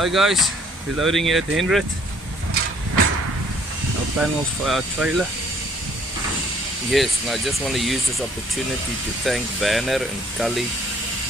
Hi guys, we're loading here at Henred. Our panels for our trailer. Yes, and I just want to use this opportunity to thank Vanner and Cully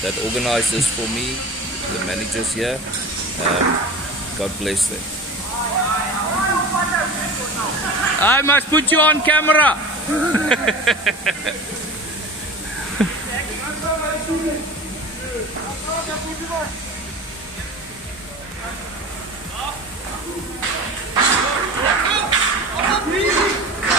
that organized this for me, the managers here. Um, God bless them. I must put you on camera.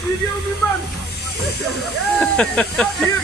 Video ni man. Video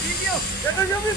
video akan jadi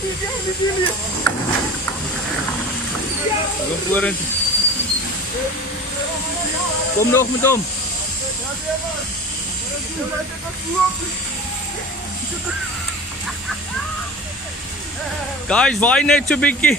Kom nog met om. Guys, waai net so bietjie.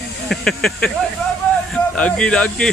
dankie, dankie.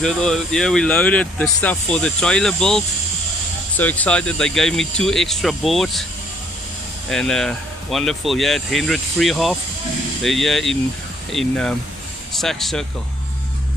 so yeah, we loaded the stuff for the trailer build. So excited they gave me two extra boards and uh, wonderful yeah at Henred Fruehauf. They're here in in um, Sack Circle.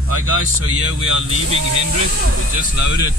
Hi guys, so here we are leaving Henred. We just loaded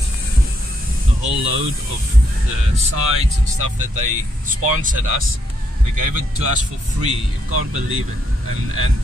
the whole load of the sides and stuff that they sponsored us. They gave it to us for free. You can't believe it. And and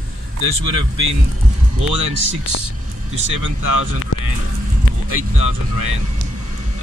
this would have been more than six to seven thousand rand or eight thousand rand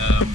um,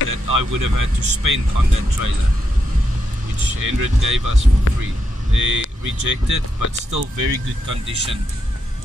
that I would have had to spend on that trailer, which Henred gave us for free. They rejected, but still very good condition,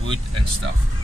wood and stuff.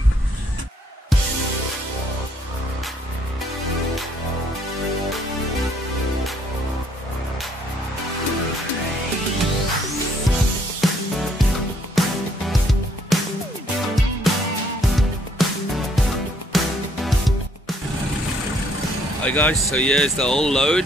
Hi guys, so here's the whole load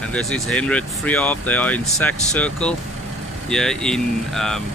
and this is Henred Fruehauf. They are in Sack Circle here in um,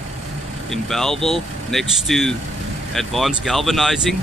in Bellville next to Advanced Galvanizing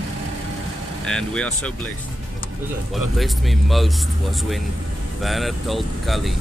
and we are so blessed. What blessed me most was when Vanner told Cully,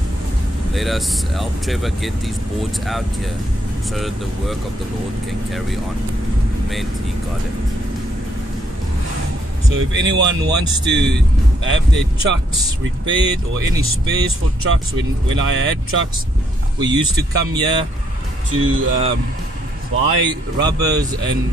let us help Trevor get these boards out here so that the work of the Lord can carry on. It meant he got it. So if anyone wants to have their trucks repaired or any spares for trucks, when, when I had trucks, we used to come here to um, buy rubbers and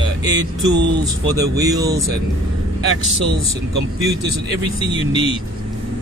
uh, air tools for the wheels and axles and computers and everything you need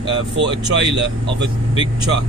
uh, for a trailer of a big truck.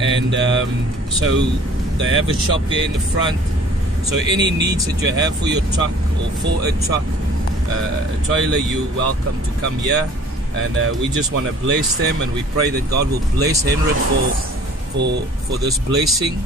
And um, so they have a shop here in the front. So any needs that you have for your truck or for a truck, uh, trailer, you're welcome to come here. And uh, we just want to bless them, and we pray that God will bless Henred for for for this blessing,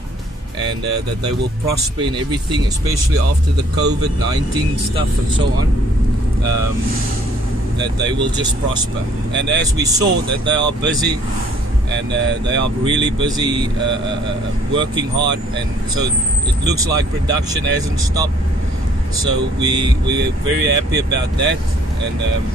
and uh, that they will prosper in everything, especially after the COVID-19 stuff and so on. Um, that they will just prosper. And as we saw, that they are busy, and uh, they are really busy uh, uh, working hard, and so it looks like production hasn't stopped so we we're very happy about that and um,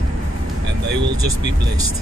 and they will just be blessed.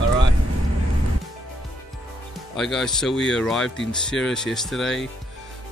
All right. Hi guys. So we arrived in Ceres yesterday.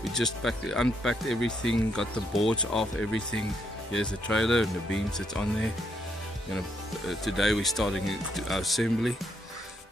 We just packed, unpacked everything got the boards off everything. Here's the trailer and the beams that's on there. You know uh, today we're starting our assembly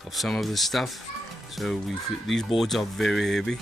of some of the stuff. So we these boards are very heavy.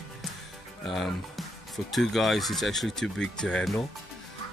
Um, for two guys it's actually too big to handle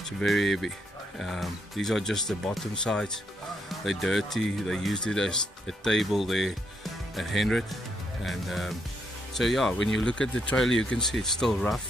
it's very heavy um, these are just the bottom sides. They're dirty they used it as a table there at Henred and um, so yeah when you look at the trailer you can see it's still rough.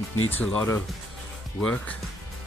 It needs a lot of work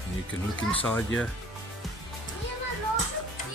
and you can look inside here.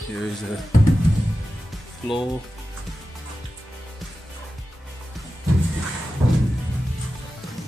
Here is the floor.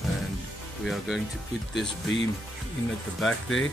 And we are going to put this beam in at the back there.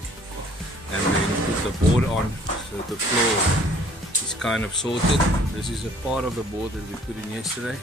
And then put the board on so the floor is kind of sorted. This is a part of the board that we put in yesterday.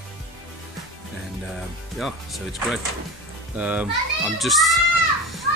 And um, yeah so it's great. Um, I'm just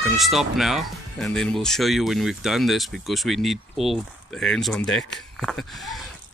gonna stop now and then we'll show you when we've done this because we need all hands on deck.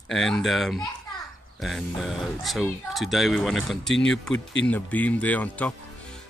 And um, and uh, so today we want to continue put in a beam there on top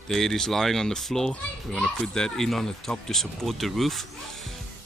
there it is lying on the floor. We want to put that in on the top to support the roof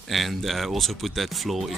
and uh, also put that floor in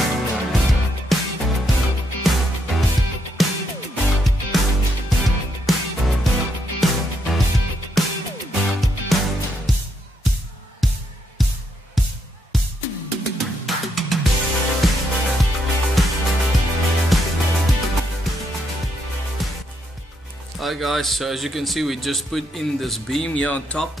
Hi guys, so as you can see we just put in this beam here on top.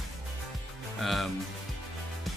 Um,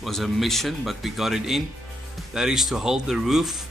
was a mission but we got it in. That is to hold the roof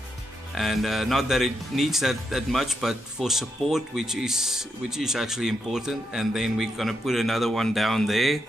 and uh, not that it needs that, that much but for support which is which is actually important. And then we're gonna put another one down there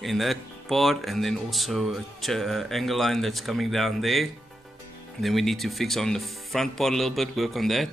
in that part and then also a uh, angle line that's coming down there. And then we need to fix on the front part a little bit work on that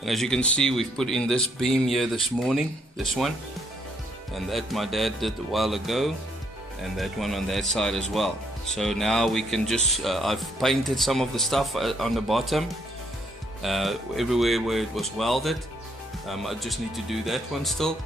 and as you can see, we've put in this beam here this morning, this one, and that my dad did a while ago, and that one on that side as well. So now we can just, uh, I've painted some of the stuff uh, on the bottom, uh, everywhere where it was welded. Um, I just need to do that one still.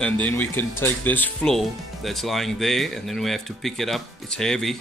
And then we can take this floor that's lying there, and then we have to pick it up. It's heavy.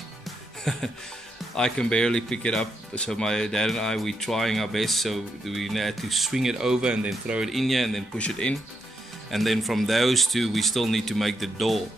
I can barely pick it up. So my dad and I, we're trying our best. So we had to swing it over and then throw it in here and then push it in. And then from those two, we still need to make the door.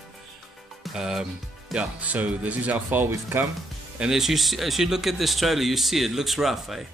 Um, yeah, so this is how far we've come. And as you see, as you look at this trailer, you see it looks rough, eh?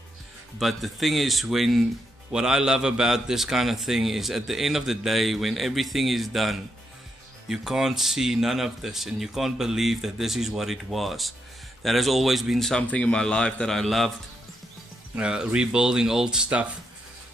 But the thing is, when what I love about this kind of thing is, at the end of the day, when everything is done, you can't see none of this, and you can't believe that this is what it was that has always been something in my life that I loved uh, rebuilding old stuff.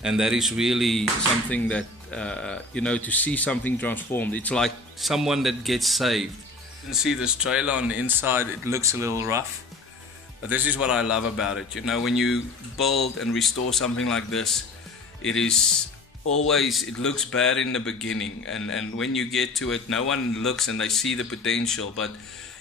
And that is really something that uh, you know to see something transformed it's like someone that gets saved. You can see this trailer on the inside it looks a little rough but this is what I love about it. You know when you build and restore something like this it is always it looks bad in the beginning. And and when you get to it no one looks and they see the potential but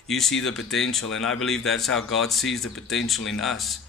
you see the potential, and I believe that's how God sees the potential in us.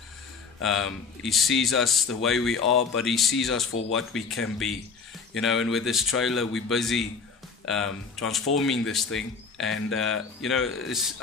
Um, he sees us the way we are, but He sees us for what we can be. You know, and with this trailer, we're busy um, transforming this thing. And uh, you know,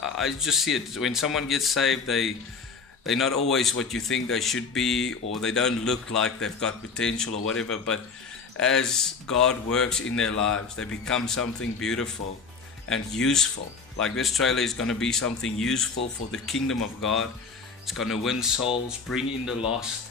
I just see it when someone gets saved, they they're not always what you think they should be, or they don't look like they've got potential or whatever. But as God works in their lives, they become something beautiful and useful. Like this trailer is going to be something useful for the kingdom of God. It's going to win souls, bring in the lost.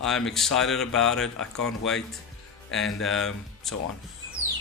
I'm excited about it. I can't wait, and um, so on.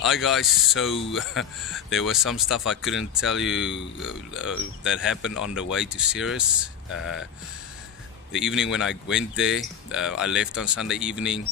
Hi guys, so there was some stuff I couldn't tell you uh, that happened on the way to Ceres. Uh, the evening when I went there, uh, I left on Sunday evening,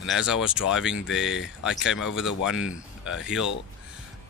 and as I was driving there, I came over the one uh, hill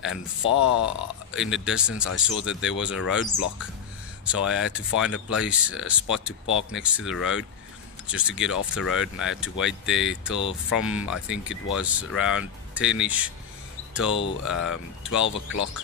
and far in the distance I saw that there was a roadblock. So I had to find a place a spot to park next to the road just to get off the road and I had to wait there till from I think it was around 10ish till um, 12 o'clock.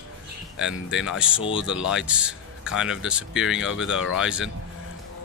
And then I saw the lights kind of disappearing over the horizon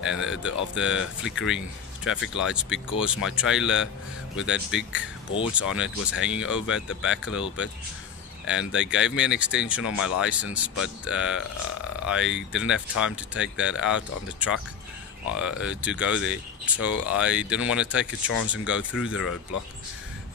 and the, of the flickering traffic lights because my trailer with that big boards on it was hanging over at the back a little bit and they gave me an extension on my license but uh, I didn't have time to take that out on the truck uh, to go there. So I didn't want to take a chance and go through the roadblock.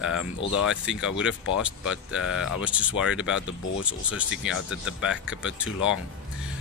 Um, although I think I would have passed but uh, I was just worried about the boards also sticking out at the back a bit too long.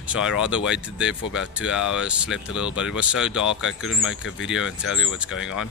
So I rather waited there for about two hours slept a little but it was so dark I couldn't make a video and tell you what's going on.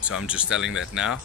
So I'm just telling that now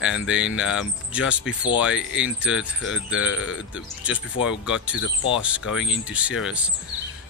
and then um, just before I entered uh, the, the, just before I got to the pass going into Ceres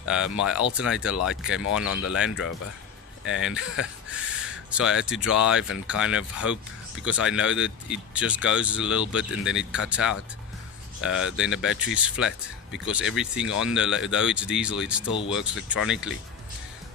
uh, my alternator light came on on the Land Rover. And so I had to drive and kind of hope because I know that it just goes a little bit and then it cuts out. Uh, then the battery is flat because everything on the though it's diesel it still works electronically.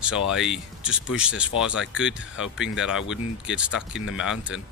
So I just pushed as far as I could hoping that I wouldn't get stuck in the mountain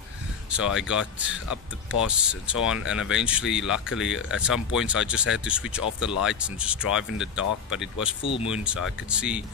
so I got up the pass and so on and eventually luckily at some points I just had to switch off the lights and just drive in the dark but it was full moon so I could see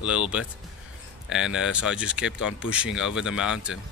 a little bit. And uh, so I just kept on pushing over the mountain.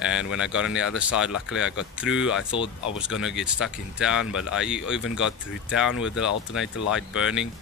And when I got on the other side luckily I got through. I thought I was gonna get stuck in town but I even got through town with the alternator light burning.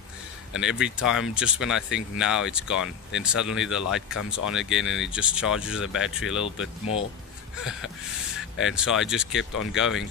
And every time just when I think now it's gone. Then suddenly the light comes on again and it just charges the battery a little bit more and so I just kept on going.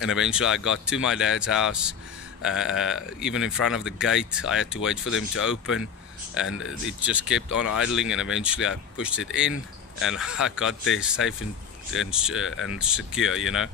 And eventually I got to my dad's house. Uh, uh, even in front of the gate I had to wait for them to open. And it just kept on idling and eventually I pushed it in and I got there safe and and, uh, and secure you know?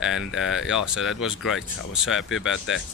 And uh, yeah so that was great. I was so happy about that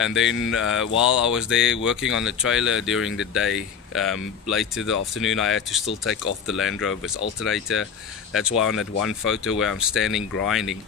and then uh, while I was there working on the trailer during the day um, later the afternoon I had to still take off the Land Rover's alternator. That's why on that one photo where I'm standing grinding.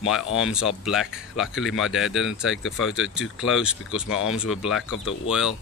My arms are black. Luckily my dad didn't take the photo too close because my arms were black of the oil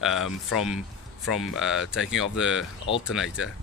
um, from from uh, taking off the alternator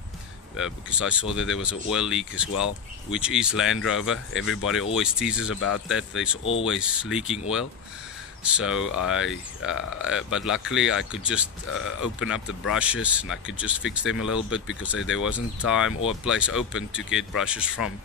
uh, because I saw that there was an oil leak as well which is Land Rover. Everybody always teases about that. There's always leaking oil so I uh, but luckily I could just uh, open up the brushes and I could just fix them a little bit because there wasn't time or a place open to get brushes from.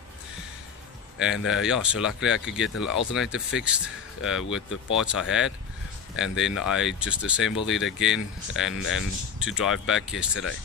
And uh, yeah so luckily I could get the alternator fixed uh, with the parts I had. And then I just assembled it again and and to drive back yesterday.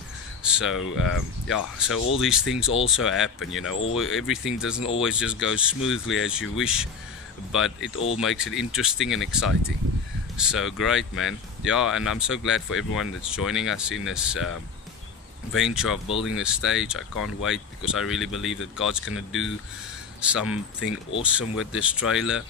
So um, yeah so all these things also happen you know all, everything doesn't always just go smoothly as you wish but it all makes it interesting and exciting. So great man. Yeah and I'm so glad for everyone that's joining us in this um, venture of building this stage. I can't wait because I really believe that God's gonna do something awesome with this trailer.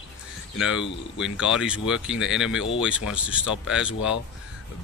You know when God is working the enemy always wants to stop as well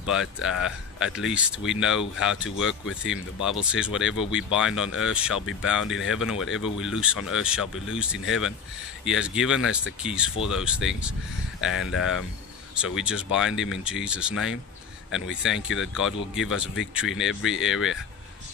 but uh, at least we know how to work with him. The Bible says whatever we bind on earth shall be bound in heaven and whatever we loose on earth shall be loosed in heaven. He has given us the keys for those things. And um, so we just bind him in Jesus name. And we thank you that God will give us victory in every area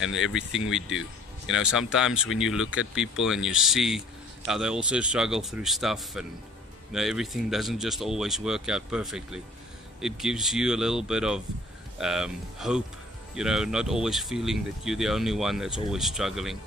and everything we do. You know sometimes when you look at people and you see how they also struggle through stuff and you know everything doesn't just always work out perfectly it gives you a little bit of um, hope you know not always feeling that you're the only one that's always struggling.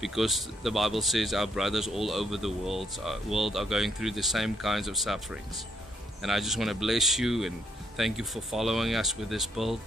Because the Bible says our brothers all over the world, uh, world are going through the same kinds of sufferings. And I just want to bless you and thank you for following us with this build.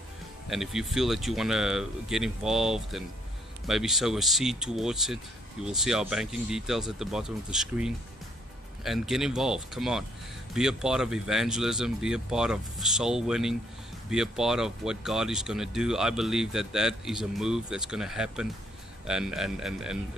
And if you feel that you want to get involved and maybe sow a seed towards it you will see our banking details at the bottom of the screen and get involved. Come on. Be a part of evangelism. Be a part of soul winning. Be a part of what God is going to do. I believe that that is a move that's going to happen. And and and, and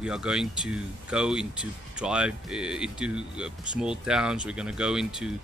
we, are going to go into drive uh, into uh, small towns. We're going to go into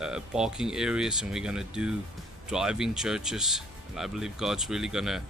uh, parking areas and we're going to do driving churches. And I believe God's really going to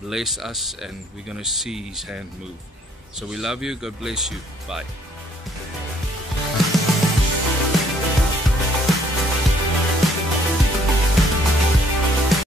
bless us and we're going to see his hand move. So we love you. God bless you. Bye